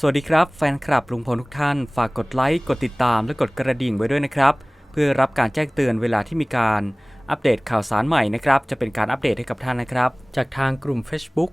สวัสดีครับแฟนคลับลุงพลทุกท่าน ฝากกดไลค์ กดติดตามและกดกระดิ่งไว้ด้วยนะครับ เพื่อรับการแจ้งเตือนเวลาที่มีการอัปเดตข่าวสารใหม่นะครับ จะเป็นการอัปเดตให้กับท่านนะครับ จากทางกลุ่ม Facebook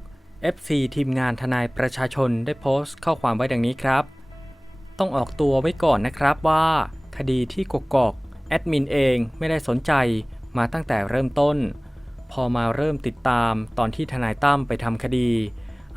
FC ทีมงานทนายประชาชนได้โพสต์ข้อความไว้ดังนี้ครับ ต้องออกตัวไว้ก่อนนะครับว่า คดีที่กกอกแอดมินเองไม่ได้สนใจมาตั้งแต่เริ่มต้น พอมาเริ่มติดตามตอนที่ทนายตั้มไปทำคดี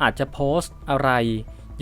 อาจจะโพสต์อะไร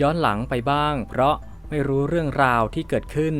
ย้อนหลังไปบ้าง เพราะไม่รู้เรื่องราวที่เกิดขึ้น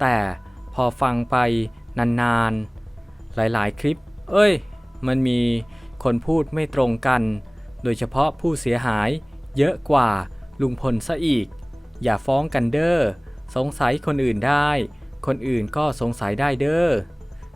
แต่พอฟังไปนานๆ หลายๆ คลิป เอ้ย มันมีคนพูดไม่ตรงกัน โดยเฉพาะผู้เสียหายเยอะกว่าลุงพลซะอีก อย่าฟ้องกันเด้อ สงสัยคนอื่นได้ คนอื่นก็สงสัยได้เด้อ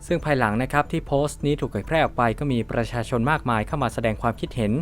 ซึ่งภายหลังนะครับที่โพสต์นี้ถูกเผยแพร่ออกไปก็มีประชาชนมากมายเข้ามาแสดงความคิดเห็น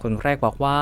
คนแรกบอกว่า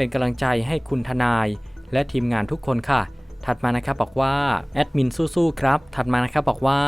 เป็นกำลังใจให้คุณทนาย และทีมงานทุกคนค่ะ ถัดมานะครับบอกว่าแอดมินสู้ๆครับ ถัดมานะครับบอกว่า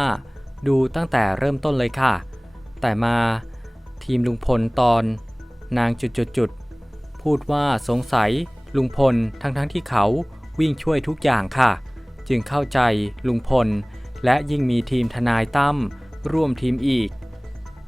ดูตั้งแต่เริ่มต้นเลยค่ะ แต่มาทีมลุงพลตอน นางจุดๆๆพูดว่าสงสัยลุงพลทั้งๆทที่เขาวิ่งช่วยทุกอย่างค่ะ จึงเข้าใจลุงพล และยิ่งมีทีมทนายตั้มร่วมทีมอีก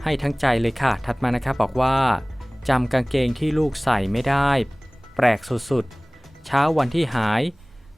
ให้ทั้งใจเลยค่ะ ถัดมานะครับบอกว่าจำกางเกงที่ลูกใส่ไม่ได้ แปลกสุดๆ เช้าวันที่หาย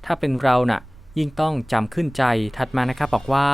ถ้าเป็นเราน่ะ ยิ่งต้องจำขึ้นใจถัดมานะครับบอกว่า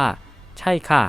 ใช่ค่ะ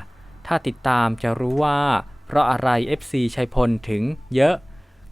ถ้าติดตามจะรู้ว่า เพราะอะไร FC ชัยพลถึงเยอะ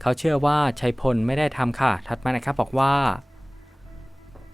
เขาเชื่อว่าชัยพลไม่ได้ทำค่ะ ถัดมานะครับบอกว่า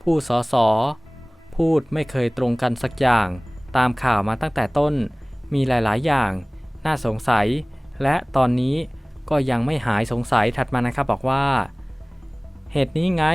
ผู้สอสอพูดไม่เคยตรงกันสักอย่าง ตามข่าวมาตั้งแต่ต้น มีหลายๆ อย่าง น่าสงสัย และตอนนี้ก็ยังไม่หายสงสัยถัดมานะครับบอกว่า เหตุนี้ไง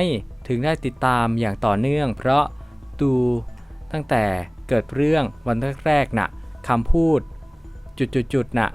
ถึงได้ติดตามอย่างต่อเนื่อง เพราะดูตั้งแต่เกิดเรื่องวันแรกๆน่ะคำพูด จุดๆๆน่ะ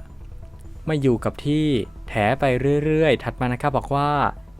ไม่อยู่กับที่แถไปเรื่อยๆ ถัดมานะครับบอกว่า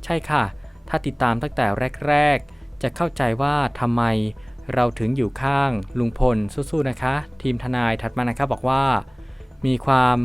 ใช่ค่ะ ถ้าติดตามตั้งแต่แรกๆ จะเข้าใจว่าทำไมเราถึงอยู่ข้างลุงพลสู้ๆนะคะ ทีมทนายถัดมานะครับบอกว่า มีความ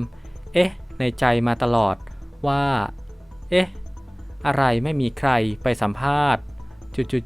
เอ๊ะ ในใจมาตลอดว่า เอ๊ะ อะไรไม่มีใครไปสัมภาษณ์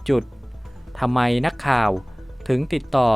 จุดๆทำไมนักข่าวถึงติดต่อ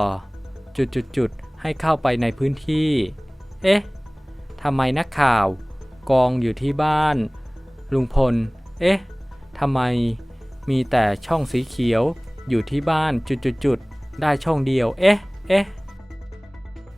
จุดๆให้เข้าไปในพื้นที่ เอ๊ะทำไมนักข่าวกองอยู่ที่บ้าน ลุงพล เอ๊ะทำไมมีแต่ช่องสีเขียวอยู่ที่บ้านจุดๆๆได้ช่องเดียว เอ๊ะ เอ๊ะ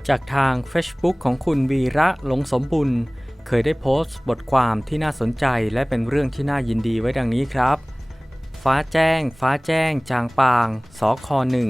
จากทาง Facebook ของคุณวีระหลงสมบุญ เคยได้โพสต์บทความที่น่าสนใจและเป็นเรื่องที่น่ายินดีไว้ดังนี้ครับ ฟ้าแจ้ง ฟ้าแจ้ง จางปาง สคหนึ่ง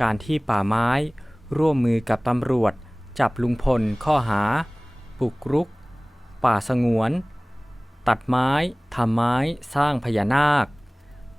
การที่ป่าไม้ ร่วมมือกับตำรวจ จับลุงพลข้อหาบุกรุก ป่าสงวน ตัดไม้ทำไม้สร้างพญานาค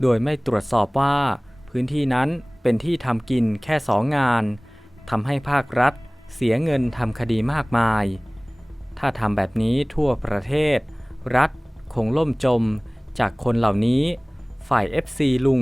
โดยไม่ตรวจสอบว่า พื้นที่นั้นเป็นที่ทำกินแค่สองงานทำให้ภาครัฐเสียเงินทำคดีมากมาย ถ้าทำแบบนี้ทั่วประเทศ รัฐคงล่มจมจากคนเหล่านี้ ฝ่าย FC ลุง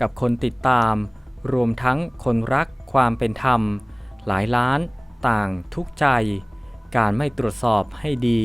กับคนติดตาม รวมทั้งคนรักความเป็นธรรม หลายล้านต่างทุกใจ การไม่ตรวจสอบให้ดี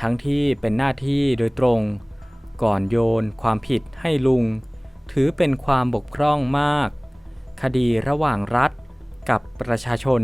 ทั้งที่เป็นหน้าที่โดยตรง ก่อนโยนความผิดให้ลุง ถือเป็นความบกพร่องมาก คดีระหว่างรัฐกับประชาชน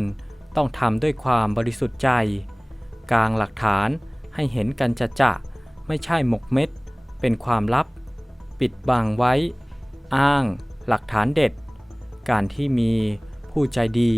ต้องทำด้วยความบริสุทธิ์ใจ กลางหลักฐานให้เห็นกันจะจะไม่ใช่หมกเม็ด เป็นความลับ ปิดบังไว้ อ้าง หลักฐานเด็ด การที่มีผู้ใจดี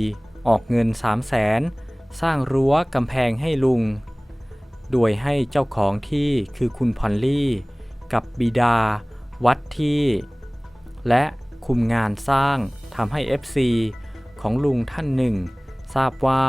ออกเงิน3 0 0แสนสร้างรั้วกำแพงให้ลุง โดยให้เจ้าของที่คือคุณพอลลี่ กับบิดา วัดที่ และคุมงานสร้างทำให้ FC ของลุงท่านหนึ่ง ทราบว่า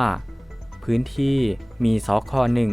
พื้นที่มีสคหนึ่ง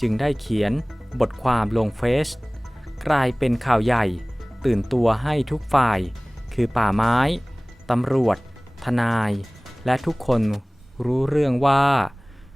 จึงได้เขียนบทความลงเฟซกลายเป็นข่าวใหญ่ ตื่นตัวให้ทุกฝ่าย คือป่าไม้ ตำรวจ ทนาย และทุกคนรู้เรื่องว่า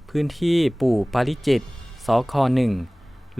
พื้นที่ปู่ปาริจิตสคหนึ่ง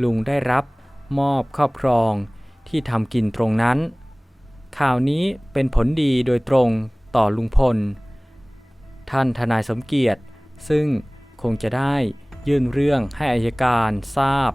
ลุงได้รับมอบครอบครองที่ทำกินตรงนั้น ข่าวนี้เป็นผลดีโดยตรงต่อลุงพล ท่านทนายสมเกียรติ ซึ่ง คงจะได้ยื่นเรื่องให้อายการทราบ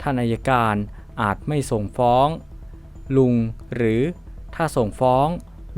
ท่านอายการอาจไม่ส่งฟ้อง ลุงหรือถ้าส่งฟ้อง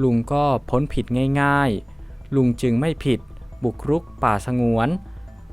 ลุงก็พ้นผิดง่ายๆ ลุงจึงไม่ผิด บุกรุกป่าสงวน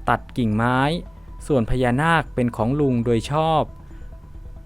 ตัดกิ่งไม้ ส่วนพญานาคเป็นของลุงโดยชอบ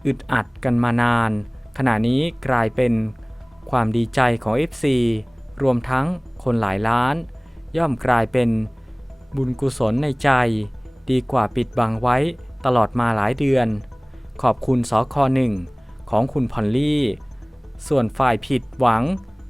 อึดอัดกันมานาน ขณะนี้กลายเป็นความดีใจของ FC รวมทั้งคนหลายล้าน ย่อมกลายเป็น บุญกุศลในใจ ดีกว่าปิดบังไว้ตลอดมาหลายเดือน ขอบคุณสคหนึ่งของคุณพอลลี่ ส่วนฝ่ายผิดหวัง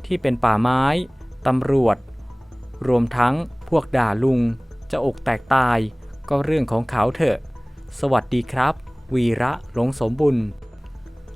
ที่เป็นป่าไม้ ตำรวจ รวมทั้งพวกด่าลุง จะอกแตกตายก็เรื่องของเขาเถอะ สวัสดีครับ วีระหลงสมบุญ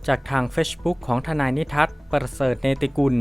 จากทาง Facebook ของทนายนิทัศน์ประเสริฐเนติกุล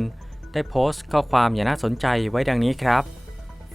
ได้โพสต์ข้อความอย่างน่าสนใจไว้ดังนี้ครับ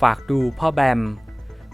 ฝากดูพ่อแบม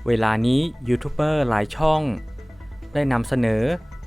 เวลานี้ยูทูบเบอร์หลายช่อง ได้นำเสนอ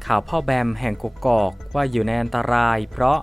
ข่าวพ่อแบมแห่งกกอกว่าอยู่ในอันตราย เพราะ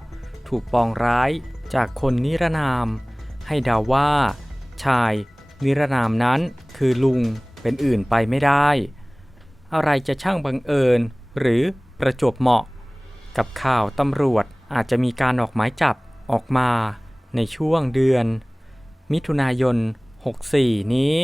ถูกปองร้ายจากคนนิรนาม ให้เดาว่า ชายนิรนามนั้นคือลุงเป็นอื่นไปไม่ได้ อะไรจะช่างบังเอิญ หรือประจวบเหมาะ กับข่าวตำรวจอาจจะมีการออกหมายจับออกมาในช่วงเดือน มิถุนายน 64 นี้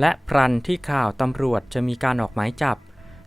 และพรันที่ข่าวตำรวจจะมีการออกหมายจับ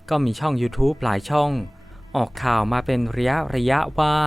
ก็มีช่อง YouTube หลายช่อง ออกข่าวมาเป็นระยะระยะว่า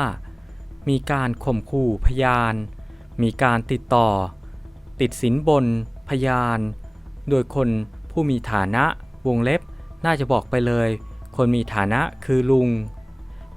มีการข่มขู่พยาน มีการติดต่อ ติดสินบน พยาน โดยคนผู้มีฐานะวงเล็บ น่าจะบอกไปเลย คนมีฐานะคือลุง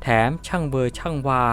แถมช่างเบอร์ช่างวา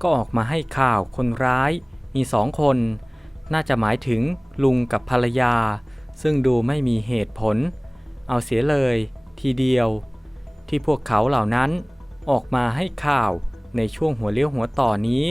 ก็ออกมาให้ข่าวคนร้าย มีสองคน น่าจะหมายถึงลุงกับภรรยา ซึ่งดูไม่มีเหตุผล เอาเสียเลยทีเดียว ที่พวกเขาเหล่านั้นออกมาให้ข่าวในช่วงหัวเลี้ยวหัวต่อนี้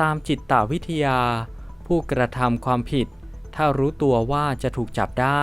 ตามจิตวิทยา ผู้กระทำความผิด ถ้ารู้ตัวว่าจะถูกจับได้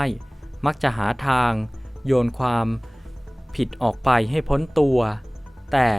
มักจะหาทาง โยนความผิดออกไปให้พ้นตัว แต่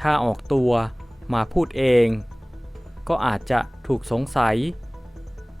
ถ้าออกตัวมาพูดเอง ก็อาจจะถูกสงสัย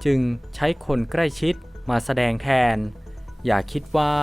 จึงใช้คนใกล้ชิด มาแสดงแทน อย่าคิดว่า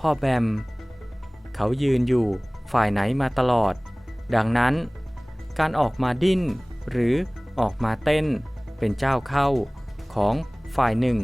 พ่อแบม เขายืนอยู่ฝ่ายไหนมาตลอด ดังนั้น การออกมาดิ้น หรือออกมาเต้นเป็นเจ้าเข้าของฝ่ายหนึ่ง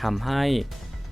ทำให้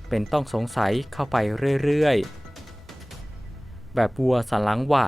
เป็นต้องสงสัยเข้าไปเรื่อยๆ แบบวัวสันหลังวะ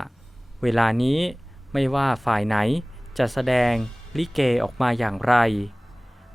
เวลานี้ไม่ว่าฝ่ายไหนจะแสดงลิเกออกมาอย่างไร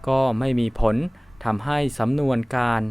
ก็ไม่มีผล ทำให้สำนวนการ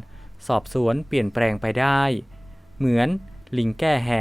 สอบสวนเปลี่ยนแปลงไปได้ เหมือนลิงแก้แห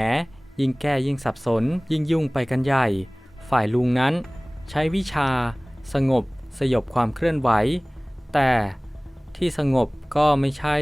ยิ่งแก้ยิ่งสับสน ยิ่งยุ่งไปกันใหญ่ ฝ่ายลุงนั้น ใช้วิชา สงบ สยบความเคลื่อนไหว แต่ที่สงบก็ไม่ใช่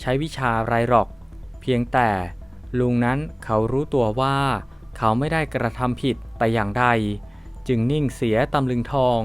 ใช้วิชาไรหรอก เพียงแต่ลุงนั้นเขารู้ตัวว่า เขาไม่ได้กระทำผิดแต่อย่างใด จึงนิ่งเสียตำลึงทอง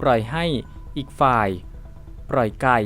ปล่อยให้อีกฝ่าย ปล่อยไก่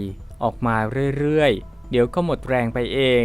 ออกมาเรื่อยๆ เดี๋ยวก็หมดแรงไปเอง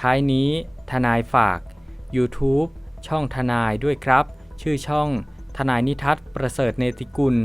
ท้ายนี้ทนายฝาก YouTube ช่องทนายด้วยครับ ชื่อช่องทนายนิทัศน์ประเสริฐเนติกุล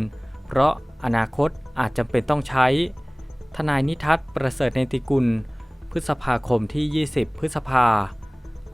เพราะอนาคตอาจจำเป็นต้องใช้ ทนายนิทัศน์ประเสริฐเนติกุล พฤษภาคมที่ 20 พฤษภา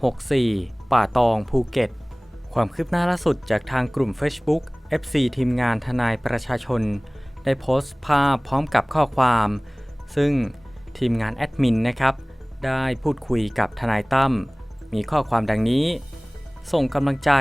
64 ป่าตองภูเก็ต ความคืบหน้าล่าสุดจากทางกลุ่ม Facebook FC ทีมงานทนายประชาชน ได้โพสต์ภาพพร้อมกับข้อความ ซึ่งทีมงานแอดมินนะครับ ได้พูดคุยกับทนายตั้มมีข้อความดังนี้ ส่งกำลังใจ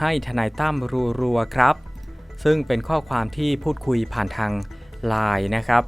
ให้ทนายตั้มรัวๆครับ ซึ่งเป็นข้อความที่พูดคุยผ่านทางไลน์นะครับ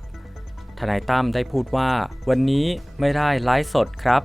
ทนายตั้มได้พูดว่า วันนี้ไม่ได้ไลฟ์สดครับ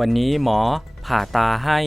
วันนี้หมอผ่าตาให้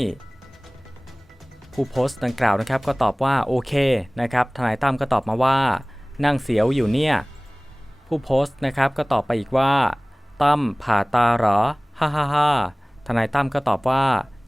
ผู้โพสต์ดังกล่าวนะครับ ก็ตอบว่าโอเคนะครับ ทนายตั้มก็ตอบมาว่า นั่งเสียวอยู่เนี่ย ผู้โพสต์นะครับก็ตอบไปอีกว่า ตั้มผ่าตาหรอ ฮ่าฮ่าฮ่าทนายตั้มก็ตอบว่า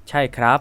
ใช่ครับ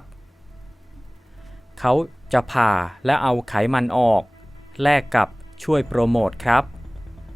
เขาจะผ่าและเอาไขมันออก แลกกับช่วยโปรโมทครับ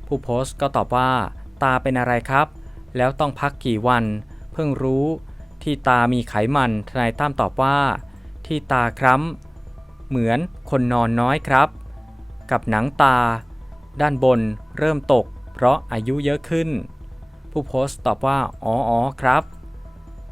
ผู้โพสต์ก็ตอบว่า ตาเป็นอะไรครับ แล้วต้องพักกี่วัน เพิ่งรู้ที่ตามีไขมันทนายตั้มตอบว่า ที่ตาคล้ำเหมือนคนนอนน้อยครับ กับหนังตา ด้านบนเริ่มตก เพราะอายุเยอะขึ้น ผู้โพสต์ตอบว่า อ๋ออครับ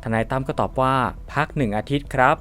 ทนายตั้มก็ตอบว่าพักหนึ่งอาทิตย์ครับ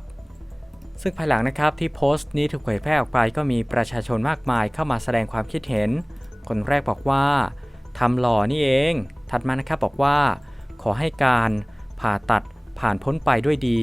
ซึ่งภายหลังนะครับที่โพสต์นี้ถูกเผยแพร่ออกไปก็มีประชาชนมากมายเข้ามาแสดงความคิดเห็น คนแรกบอกว่าทำหล่อนี่เอง ถัดมานะครับบอกว่า ขอให้การผ่าตัดผ่านพ้นไปด้วยดี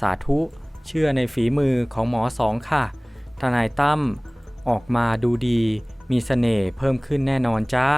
สาธุเชื่อในฝีมือของหมอสองค่ะ ทนายตั้มออกมาดูดี มีเสน่ห์เพิ่มขึ้นแน่นอนจ้า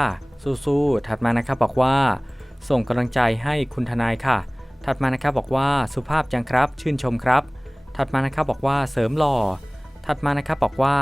สู้ๆถัดมานะครับบอกว่า ส่งกำลังใจให้คุณทนายค่ะ ถัดมานะครับบอกว่าสุภาพจังครับ ชื่นชมครับ ถัดมานะครับบอกว่าเสริมหล่อ ถัดมานะครับบอกว่า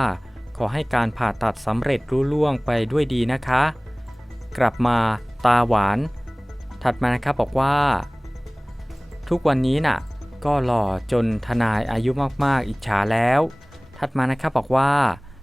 ขอให้การผ่าตัดสำเร็จรุ่ล่วงไปด้วยดีนะคะ กลับมาตาหวาน ถัดมานะครับบอกว่า ทุกวันนี้น่ะ ก็หล่อจนทนายอายุมากๆ อิจฉาแล้ว ถัดมานะครับบอกว่า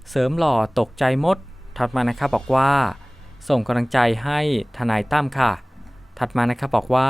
เสริมหล่อตกใจมด ถัดมานะครับบอกว่า ส่งกำลังใจให้ทนายตั้มค่ะ ถัดมานะครับบอกว่า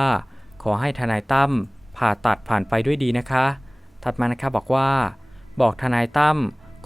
ขอให้ทนายตั้มผ่าตัดผ่านไปด้วยดีนะคะ ถัดมานะครับบอกว่า บอกทนายตั้ม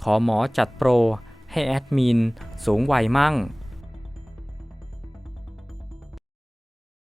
ขอหมอจัดโปรให้แอดมินสูงวัยมั่ง